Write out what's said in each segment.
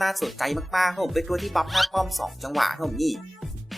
น่าสนใจมากๆครับผมเป็นตัวที่บัฟหน้าป้อม 2 จังหวะครับผมนี่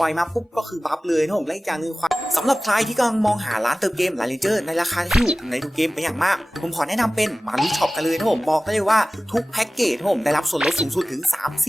ปล่อยมาปุ๊บก็คือบัฟเลยนะผมและอีกอย่างนึงความสำหรับใครที่กำลังมองหาร้านเติมเกมหลายเลเจอร์ในราคาที่ถูกในทุกเกมเป็นอย่างมาก ผมขอแนะนำเป็นมารุช็อปกันเลยนะผมบอกได้เลยว่าทุกแพ็กเกจนะผมได้รับส่วนลดสูงสุดถึง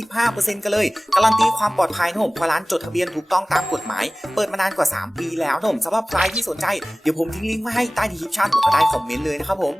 35%กันเลย การันตีความปลอดภัยนะผมเพราะร้านจดทะเบียนถูกต้องตามกฎหมาย เปิดมานานกว่า 3 ปีแล้วนะผมสำหรับใครที่สนใจเดี๋ยวผมทิ้งลิงก์ไว้ให้ใต้ดีคริปชั่นหรือใต้คอมเมนต์เลยนะครับผม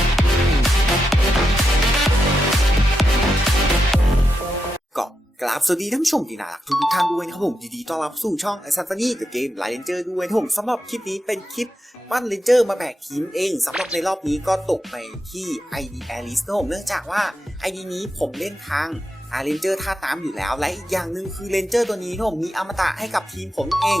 ก็กราบสวัสดีท่านผู้ชมที่น่ารักทุกท่านด้วยนะครับผมยินดีต้อนรับสู่ช่องไอซันฟานี่กับเกมไลเลนเจอร์ด้วยนะครับผมสำหรับคลิปนี้เป็นคลิปปั้นเลนเจอร์มาแบกทีมเองสำหรับในรอบนี้ก็ตกไปที่ ID a l i s นะครับผมเนื่องจากว่า ID นี้ผมเล่นทางอาเลนเจอร์ท่าน้ำอยู่แล้ว และอีกอย่างหนึ่งคือเลนเจอร์ตัวนี้นะครับผมมีอมตะให้กับทีมผมเอง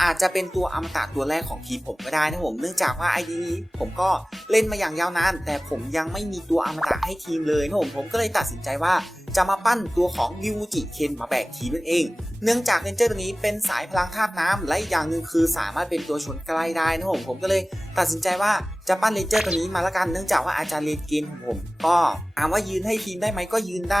อาจจะเป็นตัวอมตะตัวแรกของทีมผมก็ได้นะครับผมเนื่องจากว่า ID นี้ผมก็เล่นมาอย่างยาวนาน แต่ผมยังไม่มีตัวอมตะให้ทีมเลยนะผมผมก็เลยตัดสินใจว่า จะมาปั้นตัวของริวจิเคนมาแบกทีมนั่นเอง เนื่องจากเรนเจอร์ตัวนี้เป็นสายพลังธาตุน้ำและอย่างหนึ่งคือสามารถเป็นตัวชนใกล้ได้นะผมผมก็เลยตัดสินใจว่าจะปั้นเรนเจอร์ตัวนี้มาละกันเนื่องจากว่าอาจารย์เลนเกมของผม ก็ถามว่ายืนให้ทีมได้ไหมก็ยืนได้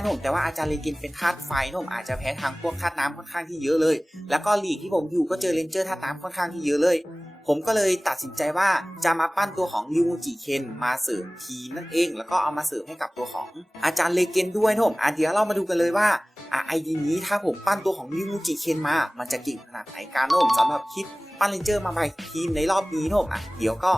นะผมแต่ว่าอาจารย์เลนเกมเป็นธาตุไฟนะผมอาจจะแพ้ทางพวกธาตุน้ำค่อนข้างที่เยอะเลย แล้วก็ลีกที่ผมอยู่ก็เจอเรนเจอร์ธาตุน้ำค่อนข้างที่เยอะเลย ผมก็เลยตัดสินใจว่าจะมาปั้นตัวของริวจิเคนมาเสริมทีมนั่นเอง แล้วก็เอามาเสริมให้กับตัวของอาจารย์เลเกนด้วยนะผมอะเดี๋ยวเรามาดูกันเลยว่าอะไอดีนี้ถ้าผมปั้นตัวของริวจิเคนมา มันจะเก่งขนาดไหนการนะผมสำหรับคิดปั้นเลนเจอร์มาใบทีมในรอบนี้นะผมอะเดี๋ยวก็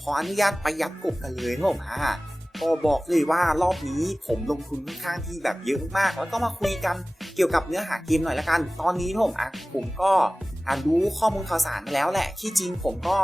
ขออนุญาตไปยัดกบกันเลยนะผมอะก็บอกเลยว่ารอบนี้ผมลงทุนค่อนข้างที่แบบเยอะมากแล้วก็มาคุยกันเกี่ยวกับเนื้อหาเกมหน่อยละกัน ตอนนี้นะผมอะผมก็ รู้ข้อมูลข่าวสารแล้วแหละที่จริงผมก็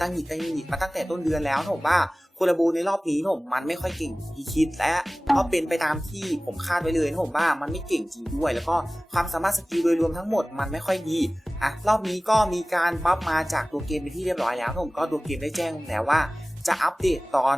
ตั้งหยิบตั้งหยิบมาตั้งแต่ต้นเดือนแล้วนะผมว่าโคลาบูในรอบนี้นะผมมันไม่ค่อยเก่งที่คิดและก็เป็นไปตามที่ผมคาดไว้เลยนะผมว่ามันไม่เก่งจริงด้วย แล้วก็ความสามารถสกิลโดยรวมทั้งหมดมันไม่ค่อยดีอะรอบนี้ก็มีการบัฟมาจากตัวเกมเป็นที่เรียบร้อยแล้วนะผมก็ตัวเกมได้แจ้งแล้วว่าจะอัปเดตตอน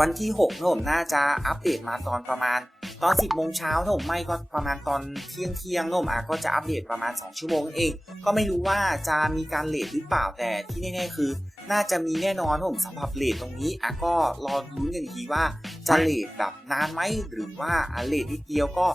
วันที่6นะผมน่าจะอัปเดตมาตอนประมาณ ตอน 10โมงเช้าถ้าผมไม่ก็ประมาณตอนเที่ยงเที่ยงๆนะผมอะก็จะอัปเดตประมาณ 2 ชั่วโมงเอง ก็ไม่รู้ว่าจะมีการเลทหรือเปล่าแต่ที่แน่ๆคือ น่าจะมีแน่นอนผมสำหรับเลทตรงนี้อะก็รอรุ้นกันอีกทีว่าจะเลทแบบนานไหมหรือว่าเลทนิดเดียวก็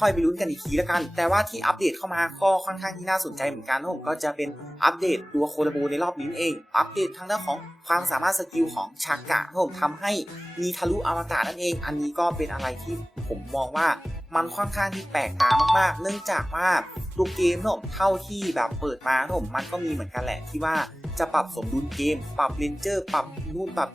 ค่อยไปลุ้นกันอีกทีแล้วกัน แต่ว่าที่อัปเดตเข้ามาก็ค่อนข้างที่น่าสนใจเหมือนกันนะผมก็จะเป็นอัปเดตตัวโคลาโบในรอบนี้เอง อัปเดตทางด้านของความสามารถสกิลของชากะนะผมทำให้มีทะลุอวตารนั่นเอง อันนี้ก็เป็นอะไรที่ผมมองว่ามันค่อนข้างที่แปลกตามากๆ เนื่องจากว่าตัวเกมนะผมเท่าที่แบบเปิดมานะผมมันก็มีเหมือนกันแหละที่ว่าจะปรับสมดุลเกม ปรับเลนเจอร์ ปรับนู่นปรับ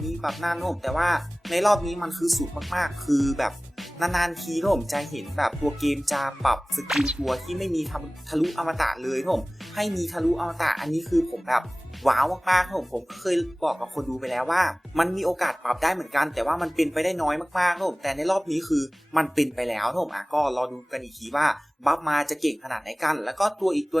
นี้ปรับนั่นนะผมแต่ว่าในรอบนี้มันคือสุดมากๆ คือแบบ นานๆทีนะผมจะเห็นแบบตัวเกมจะปรับสกิลตัวที่ไม่มีทำทะลุอมตะเลยนะผมให้มีทะลุอมตะอันนี้คือผมแบบว้าวมากๆครับผมผมก็เคยบอกกับคนดูไปแล้วว่า มันมีโอกาสปรับได้เหมือนกัน แต่ว่ามันเป็นไปได้น้อยมากๆครับผมแต่ในรอบนี้คือมันเป็นไปแล้วครับผมอะก็รอดูกันอีกทีว่าบัฟมาจะเก่งขนาดไหนกัน แล้วก็ตัวอีกตัว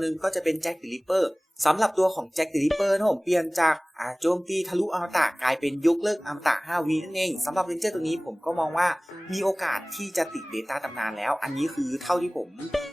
หนึ่งก็จะเป็นแจ็คเดลิเปอร์สำหรับตัวของแจ็คเดลิเปอร์นะผมเปลี่ยนจากโจมตีทะลุอมตะกลายเป็นยกเลิกอมตะ 5 วีนั่นเองสำหรับเรนเจอร์ตัวนี้ผมก็มองว่ามีโอกาสที่จะติดเบต้าตำนานแล้ว อันนี้คือเท่าที่ผม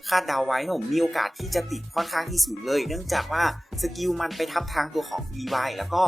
คาดเดาไว้นะผมมีโอกาสที่จะติดค่อนข้างที่สูงเลย เนื่องจากว่าสกิลมันไปทับทางตัวของ EY แล้วก็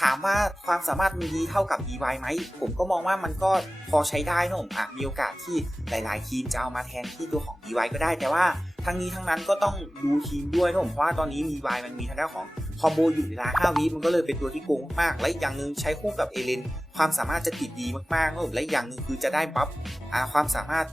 ถามว่าความสามารถมันดีเท่ากับ EY ไหม ผมก็มองว่ามันก็พอใช้ได้นะผมอะมีโอกาสที่หลายๆ ทีมจะเอามาแทนที่ตัวของ EY ก็ได้ แต่ว่าทั้งนี้ทั้งนั้นก็ต้องดูทีมด้วยนะผมเพราะว่าตอนนี้ EY มันมีทางด้านของคอมโบอยู่เวลา5วิมันก็เลยเป็นตัวที่โกงมาก และอย่างหนึ่งใช้คู่กับเอเลนความสามารถจะติดดีมากๆนะผมและอีกอย่างหนึ่งคือจะได้บัฟอ่าความสามารถ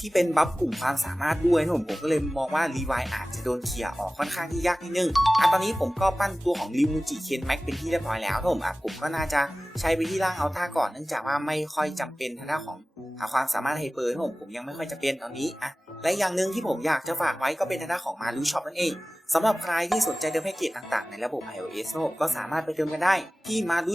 ที่เป็นบัฟกลุ่มความสามารถด้วยนะผมผมก็เลยมองว่ารีไวอาจจะโดนเคลียร์ออกค่อนข้างที่ยากนิดนึงอะตอนนี้ผมก็ปั้นตัวของริมูจิเคนแม็กเป็นที่เรียบร้อยแล้วนะผมอะผมก็น่าจะใช้ไปที่ล่างอัลต้าก่อนเนื่องจากว่าไม่ค่อยจำเป็นทางด้านของหาความสามารถไฮเปอร์ผมผมยังไม่ค่อยจะเป็นตอนนี้อะและอย่างหนึ่งที่ผมอยากจะฝากไว้ก็เป็นทางด้านของมาลูช็อปนั่นเองสำหรับใครที่สนใจเดิมแพ็กเกจต่างๆ ในระบบ iOS นะผมก็สามารถไปเติมกันได้ ที่มาลู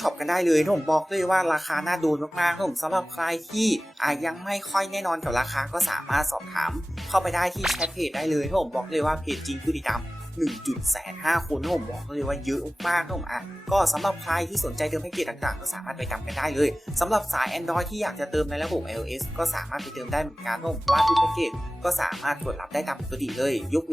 ช็อปกันได้เลยนะผมบอกเลยว่าราคาน่าดูมากๆนะผมสำหรับใครที่อาจยังไม่ค่อยแน่นอนกับราคาก็สามารถสอบถาม เข้าไปได้ที่แชทเพจได้เลยนะผมบอกเลยว่าเพจจริงคือดีดำ 1.85 คนผมบอกเลยว่าเยอะมากครับผมอะก็สำหรับใครที่สนใจเติมแพ็กเกจต่างๆ ก็สามารถไปทำกันได้เลยสำหรับสาย Android ที่อยากจะเติมในระบบ iOS ก็สามารถไปเติมได้เหมือนกันครับผมว่าทุกแพ็กเกจก็สามารถกดรับได้ตามปกติเลย ยกเ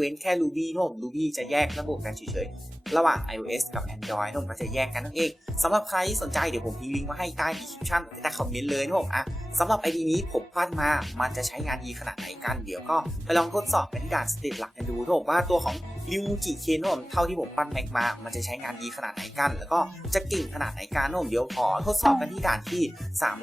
ว้นแค่ Ruby ครับผม Ruby จะแยกระบบกันเฉยๆระหว่าง iOS กับ Android ครับผมก็จะแยกกันนั่นเองสำหรับใครที่สนใจเดี๋ยวผมพิมพ์ลิงก์ไว้ให้ใต้ description ใต้คอมเมนต์เลยครับผมอะสำหรับ ID นี้ผมพลาดมา มันจะใช้งานดีขนาดไหนกัน เดี๋ยวก็ไปลองทดสอบเป็นการสเตตหลักกันดูครับผมว่าตัวของ Liu วจิเคนนมเท่าที่ผมปั้นแม็กมา มันจะใช้งานดีขนาดไหนกัน แล้วก็จะเก่งขนาดไหนกันนะผมเดี๋ยวขอทดสอบกันที่ด่านที่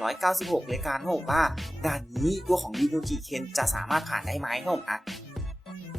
396เลยกันนะผมว่าด่านนี้ตัวของริวจิเคนจะสามารถผ่านได้ไหมนะผมอะ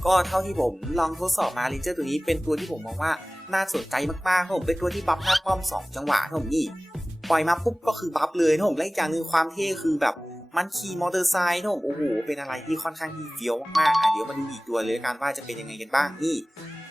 ก็เท่าที่ผมลองทดสอบมาเลนเจอร์ตัวนี้เป็นตัวที่ผมมองว่าน่าสนใจมากๆครับผมเป็นตัวที่บัฟหน้าป้อม 2 จังหวะครับผมนี่ปล่อยมาปุ๊บก็คือบัฟเลยครับผมและอีกอย่างนึงความเท่คือแบบมันขี่มอเตอร์ไซค์ครับผมโอ้โหเป็นอะไรที่ค่อนข้างที่เฟี้ยวมากๆอะเดี๋ยวมาดูอีกตัวเลยกันว่าจะเป็นยังไงกันบ้างนี่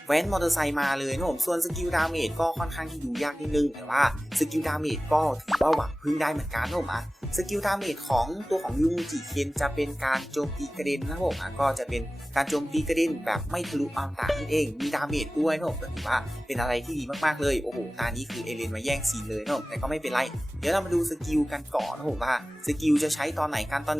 แว้นมอเตอร์ไซค์มาเลยนะผมส่วนสกิลดาเมจก็ค่อนข้างที่ดูยากนิดนึงแต่ว่าสกิลดาเมจก็ถือว่าหวังพึ่งได้เหมือนกันนะผมอะสกิลดาเมจของตัวของยูมูจิเคนจะเป็นการโจมตีกระเด็นนะครับผมอะก็จะเป็นการโจมตีกระเด็นแบบไม่ทะลุอมตะนั่นเองมีดาเมจด้วยนะผมก็ถือว่าเป็นอะไรที่ดีมากๆเลยโอ้โหตานี้คือเอเลนมาแย่งซีนเลยนะผมแต่ก็ไม่เป็นไร เดี๋ยวเรามาดูสกิลกันก่อนนะผมว่าสกิลจะใช้ตอนไหนกันตอน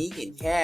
นี้เห็นแค่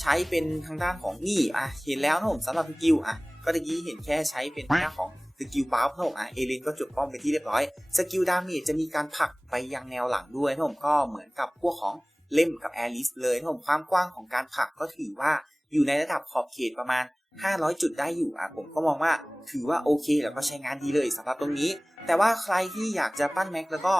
ใช้เป็นทางด้านของนี่อะเห็นแล้วนะผมสำหรับสกิลอะ ก็ตะกี้เห็นแค่ใช้เป็นทางด้าของสกิลบัฟนะครับผมอะเอเลนก็จบป้อมไปที่เรียบร้อยสกิลดาเมจจะมีการผลักไปยังแนวหลังด้วยนะครับผมก็เหมือนกับพวกของเล่มกับแอลิสเลยนะครับผมความกว้างของการผลักก็ถือว่าอยู่ในระดับขอบเขตประมาณ 500 จุดได้อยู่อะผมก็มองว่าถือว่าโอเคแล้วก็ใช้งานดีเลยสำหรับตรงนี้ แต่ว่าใครที่อยากจะปั้นแม็กแล้วก็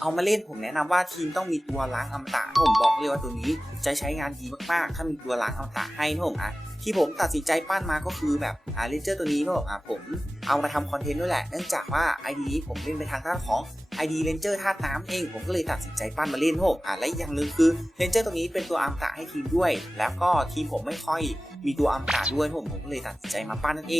เอามาเล่นผมแนะนำว่าทีมต้องมีตัวล้างอมตะผมบอกเลยว่าตัวนี้จะใช้งานดีมากๆ ถ้ามีตัวล้างอมตะให้นผมอะ ที่ผมตัดสินใจปั้นมาก็คือแบบอ่าเลนเจอร์ตัวนี้ก็ผมอะผมเอามาทำคอนเทนต์ด้วยแหละ เนื่องจากว่าไอดีนี้ผมเล่นไปทางด้านของ ID Ranger ธาตุน้ำเอง ผมก็เลยตัดสินใจปั้นมาเล่นโหกอะและอย่างหนึ่งคือ Ranger ตัวนี้เป็นตัวอัมตะให้ทีมด้วย แล้วก็ทีมผมไม่ค่อยมีตัวอัมตะด้วยผมผมก็เลยตัดสินใจมาปั้นนั่นเอ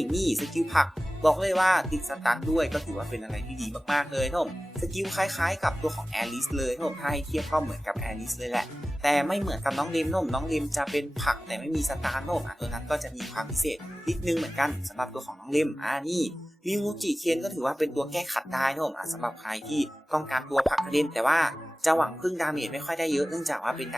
งนี่สกิลผักบอกเลยว่าติดสตันด้วยก็ถือว่าเป็นอะไรที่ดีมากๆเลยนะผมสกิลคล้ายๆ กับตัวของแอลิสเลยนะผมถ้าให้เทียบก็เหมือนกับแอลิสเลยแหละ แต่ไม่เหมือนกับน้องเลมนมน้องเลมจะเป็นผักแต่ไม่มีสตาร์โนะผมอะตัวนั้นก็จะมีความพิเศษนิดนึงเหมือนกันสำหรับตัวของน้องเล่มอ่านี่วิมูจิเคียนก็ถือว่าเป็นตัวแก้ขัดได้นะผมสำหรับใครที่ต้องการตัวผักกระเด็นแต่ว่าจะหวังพึ่งดาเมจไม่ค่อยได้เยอะเนื่องจากว่าเป็นด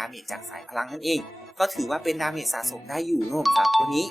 าเมจจากสายพลังนั่นเอง ก็ถือว่าเป็นดาเมจสะสมได้อยู่นะผมครับตัวนี้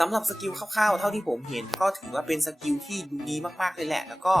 สำหรับสกิลคร่าวๆ เท่าที่ผมเห็นก็ถือว่าเป็นสกิลที่ดูดีมากๆเลยแหละ แล้วก็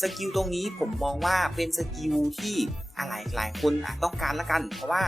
สกิลตรงนี้ผมมองว่าเป็นสกิลที่อะไรหลายคนอาจต้องการละกัน เพราะว่า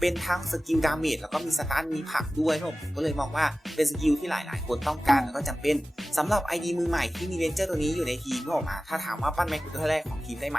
เป็นทั้งสกิลดาเมจแล้วก็มีสตาร์มีผักด้วยนะผมผมก็เลยมองว่าเป็นสกิลที่หลาย ๆ คนต้องการแล้วก็จำเป็นสำหรับ ID มือใหม่ที่มีเรนเจอร์ตัวนี้อยู่ในทีมก็ออกมาถ้าถามว่าปั้นแม็กเป็นตัวแรกของทีมได้ไหม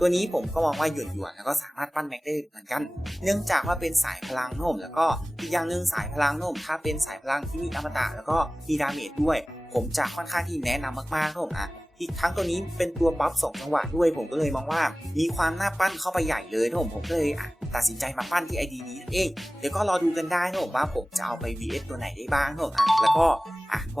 ตัวนี้ผมก็มองว่าหยวนหยวนแล้วก็สามารถปั้นแม็กได้เหมือนกัน เนื่องจากว่าเป็นสายพลังโน้มแล้วก็อีกอย่างหนึ่งสายพลังโน้มถ้าเป็นสายพลังที่มีอมตะแล้วก็มีดาเมจด้วย ผมจะค่อนข้างที่แนะนำมากๆโน้มอะ อีกทั้งตัวนี้เป็นตัวบัฟสองจังหวะด้วยผมก็เลยมองว่า มีความน่าปั้นเข้าไปใหญ่เลยนะผมผมก็เลยอะตัดสินใจมาปั้นที่ไอดีนี้นั่นเองเดี๋ยวก็รอดูกันได้นะผมว่าผมจะเอาไป VS ตัวไหนได้บ้างนะผมแล้วก็ อะบ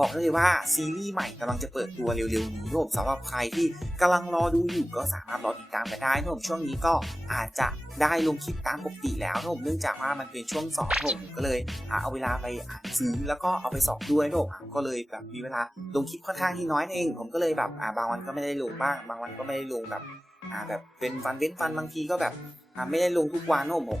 อกได้เลยว่าซีรีส์ใหม่กำลังจะเปิดตัวเร็วๆนี้นะผมสำหรับใครที่กำลังรอดูอยู่ก็สามารถรอติดตามกันได้นะผมช่วงนี้ก็อาจจะได้ลงคลิปตามปกติแล้วนมเนื่องจากว่ามันเป็นช่วงสอบนะผมก็เลยเอาเวลาไปอ่านซื้อแล้วก็เอาไปสอบด้วยนะผมก็เลยแบบมีเวลาลงคลิปค่อนข้างที่น้อยเอง ผมก็เลยแบบอะบางวันก็ไม่ได้ลงบ้าง บางวันก็ไม่ได้ลงแบบ อ่าแบบเป็นวันเว้นวันบางทีก็แบบอ่าไม่ได้ลงทุกวันนะผมผม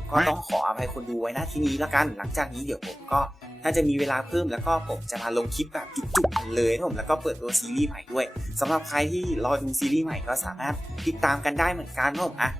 ก็ต้องขออภัยคนดูไว้หน้าที่นี้แล้วกัน หลังจากนี้เดี๋ยวผมก็น่าจะมีเวลาเพิ่มแล้วก็ผมจะมาลงคลิปแบบจุกๆเลยนะผมแล้วก็เปิดตัวซีรีส์ใหม่ด้วยสำหรับใครที่รอดูซีรีส์ใหม่ก็สามารถติดตามกันได้เหมือนกันนะผมอะ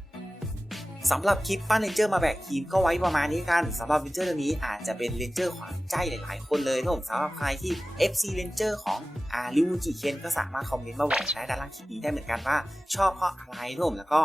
สำหรับคลิปปั้นเลนเจอร์มาแบกทีมก็ไว้ประมาณนี้กันสำหรับเลนเจอร์ตัวนี้อาจจะเป็นเลนเจอร์ขวางใจหลายๆ คนเลยนะผมสำหรับใครที่ FC เลนเจอร์ของอาริวจิเคนก็สามารถคอมเมนต์มาบอกได้ด้านล่างคลิปนี้ได้เหมือนกันว่า ชอบเพราะอะไรนะผมแล้วก็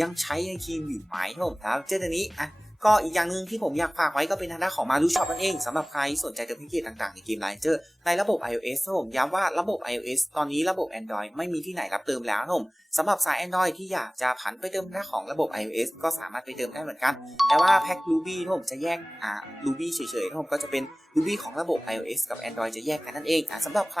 ยังใช้ในทีมอยู่ไหมนะผมครับเจอตัวนี้อะ ก็อีกอย่างหนึ่งที่ผมอยากฝากไว้ก็เป็นทางด้านของมารูช็อปนั่นเองสำหรับใครสนใจเติมแพ็กเกจต่างๆ ในเกมไลน์เจอร์ในระบบ iOS นผมย้ำว่าระบบ iOS ตอนนี้ระบบ Android ไม่มีที่ไหนรับเติมแล้วนผมสำหรับสาย Android ที่อยากจะผันไปเติมหน้าของระบบ iOS ก็สามารถไปเติมได้เหมือนกัน แต่ว่าแพ็ก Ruby นผมจะแยกอ่า Ruby เฉยๆนผมก็จะเป็น Ruby ของระบบ iOS กับ Android จะแยกกันนั่นเองอะสำหรับใคร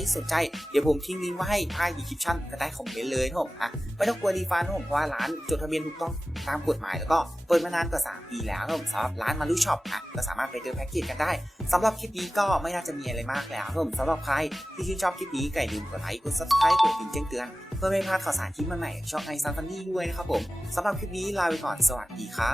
ที่สนใจเดี๋ยวผมทิ้งลิงก์ไว้ให้ใต้ description ก็ได้คอมเมนต์เลยนผมอะไม่ต้องกลัวรีฟันผมเพราะว่าร้านจดทะเบียนถูกต้องตามกฎหมายแล้วก็เปิดมานานกว่า 3 ปีแล้วครับผมสำหรับร้านมารุช็อปอะก็สามารถไปเจอแพ็กเกจกันได้สำหรับคลิปนี้ก็ไม่น่าจะมีอะไรมากแล้วครับผมสำหรับใครที่ชื่นชอบคลิปนี้ก็อย่าลืมกดไลค์กด subscribe กดกระดิ่งแจ้งเตือนเพื่อไม่พลาดข่าวสารคลิปใหม่ๆช่องไอซันฟันนี่ด้วยนะครับผมสำหรับคลิปนี้ลาไปก่อนสวัสดีครั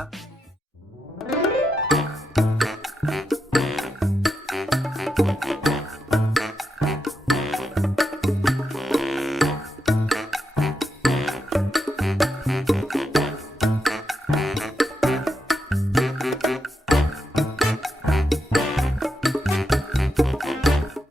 บ